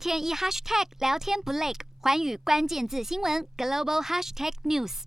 天一 hashtag 聊天不累，寰宇关键字新闻 global hashtag news。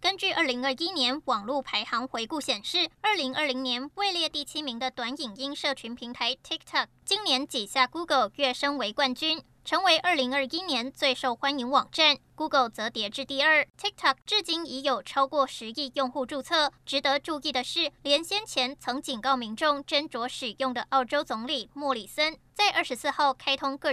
根据二零二一年网络排行回顾显示，二零二零年位列第七名的短影音社群平台 TikTok，今年挤下 Google 跃升为冠军，成为二零二一年最受欢迎网站。Google 则跌至第二，TikTok 至今已有超过十亿用户注册。值得注意的是，连先前曾警告民众斟酌使用的澳洲总理莫里森，在二十四号开通个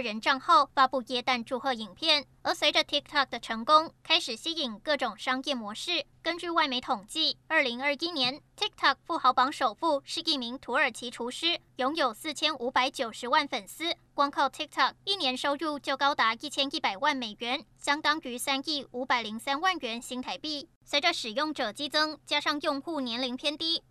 人账号，发布耶诞祝贺影片。而随着 TikTok 的成功，开始吸引各种商业模式。根据外媒统计，二零二一年 TikTok 富豪榜首富是一名土耳其厨师，拥有四千五百九十万粉丝。光靠 TikTok 一年收入就高达一千一百万美元，相当于三亿五百零三万元新台币。随着使用者激增，加上用户年龄偏低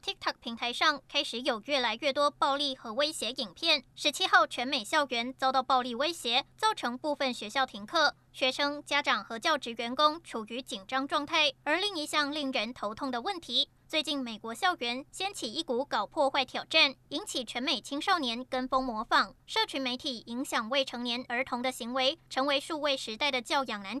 ，TikTok 平台上开始有越来越多暴力和威胁影片。十七号，全美校园遭到暴力威胁，造成部分学校停课，学生、家长和教职员工处于紧张状态。而另一项令人头痛的问题，最近美国校园掀起一股搞破坏挑战，引起全美青少年跟风模仿，社群媒体影响未成年儿童的行为，成为数位时代的教养难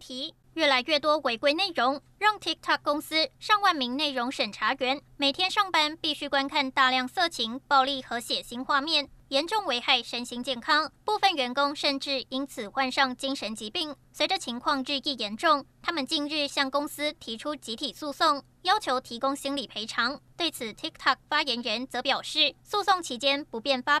题。越来越多违规内容，让 TikTok 公司上万名内容审查员每天上班必须观看大量色情、暴力和血腥画面，严重危害身心健康。部分员工甚至因此患上精神疾病。随着情况日益严重，他们近日向公司提出集体诉讼，要求提供心理赔偿。对此，TikTok 发言人则表示，诉讼期间不便发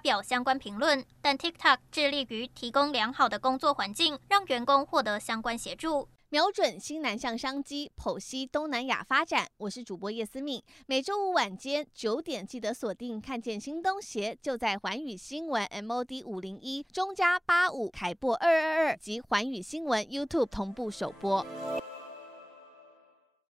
表相关评论，但 TikTok 致力于提供良好的工作环境，让员工获得相关协助。瞄准新南向商机，剖析东南亚发展。我是主播叶思敏，每周五晚间九点记得锁定。看见新东协就在环宇新闻 MOD 五零一中加八五凯擘二二二及环宇新闻 YouTube 同步首播。